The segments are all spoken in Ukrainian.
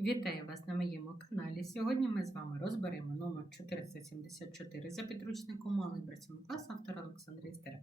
Вітаю вас на моєму каналі. Сьогодні ми з вами розберемо номер 474 за підручником малий класу автора Олександра Істера.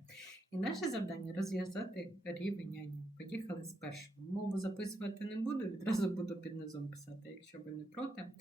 І наше завдання розв'язати рівняння. Поїхали з першого. Мову записувати не буду, відразу буду під низом писати, якщо ви не проти.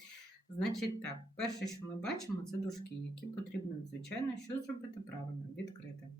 Значить так, перше, що ми бачимо, це дужки, які потрібно, звичайно, що зробити правильно, відкрити.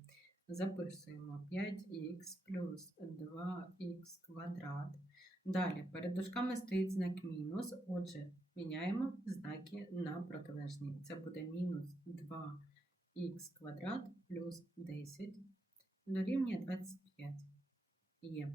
Записуємо 5х плюс 2х квадрат. Далі, перед дужками стоїть знак мінус, отже, міняємо знаки на протилежні. Це буде мінус 2х квадрат плюс 10 дорівнює 25. Є.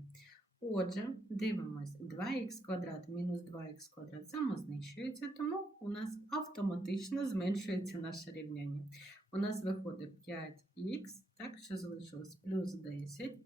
Отже, дивимось, 2х квадрат мінус 2х квадрат самознищується, тому у нас автоматично зменшується наше рівняння. У нас виходить 5х, так, що залишилось плюс 10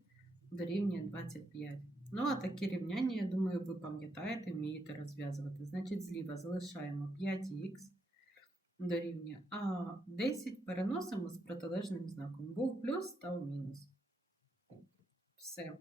дорівнює 25. Ну, а такі рівняння, я думаю, ви пам'ятаєте, вмієте розв'язувати. Значить, зліва залишаємо 5х дорівнює, а 10 переносимо з протилежним знаком. Був плюс, став мінус. Все.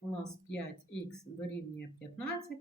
У нас 5х дорівнює 15.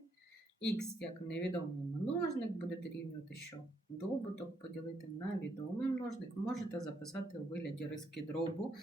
Х, як невідомий множник, буде дорівнювати що? Добуток поділити на відомий множник. Можете записати у вигляді риски дробу.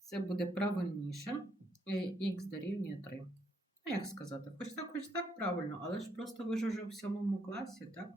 Це буде правильніше. Х дорівнює 3. Як сказати, хоч так, хоч так правильно, але ж просто ви ж уже в сьомому класі, так?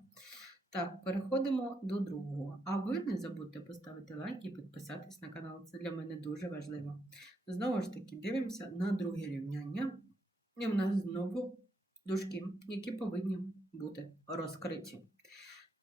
Так, переходимо до другого. А ви не забудьте поставити лайк і підписатись на канал. Це для мене дуже важливо. Знову ж таки, дивимося на друге рівняння. І в нас знову дужки, які повинні бути розкриті.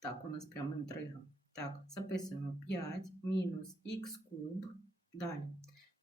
Так, у нас прямо інтрига. Так, записуємо 5 мінус х куб. Далі.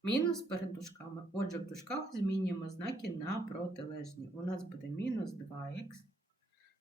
Мінус перед дужками. Отже, в дужках змінюємо знаки на протилежні. У нас буде мінус 2х,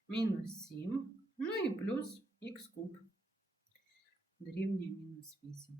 мінус 7, ну і плюс х куб. Дорівнює мінус 8.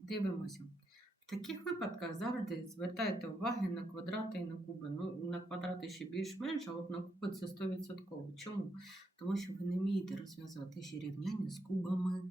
Дивимося. В таких випадках завжди звертайте уваги на квадрати і на куби. Ну, на квадрати ще більш-менш, а от на куби це 100%. Чому? Тому що ви не вмієте розв'язувати ще рівняння з кубами.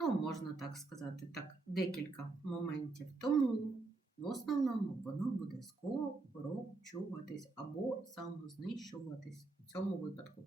Ну, можна так сказати, так, декілька моментів. Тому в основному воно буде скорочуватись або самознищуватись в цьому випадку.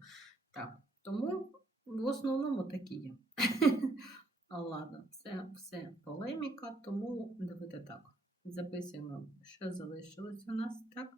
Так, тому в основному такі є. Ладно, це все полеміка, тому давайте так. Записуємо, що залишилось у нас, так?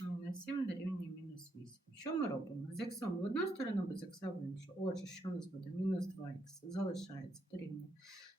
Мінус 7 дорівнює мінус 8. Що ми робимо? З х в одну сторону, без х в іншу. Отже, що у нас буде? Мінус 2х залишається дорівнює.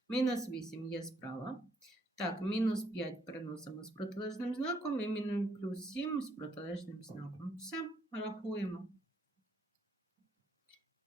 Мінус 8 є справа. Так, мінус 5 переносимо з протилежним знаком і мінус плюс 7 з протилежним знаком. Все, рахуємо.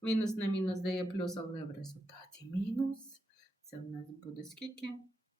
Мінус на мінус дає плюс, але в результаті мінус. Це в нас буде скільки?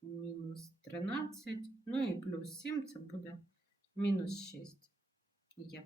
Мінус 13. Ну і плюс 7 це буде мінус 6 є.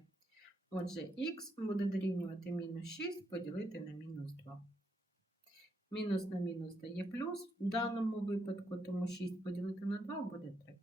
Отже, х буде дорівнювати мінус 6 поділити на мінус 2. Мінус на мінус дає плюс в даному випадку, тому 6 поділити на 2 буде 3.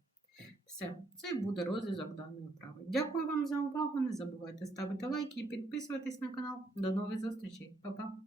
Все, це буде розв'язок даної вправи. Дякую вам за увагу. Не забувайте ставити лайки і підписуватись на канал. До нових зустрічей. Па-па!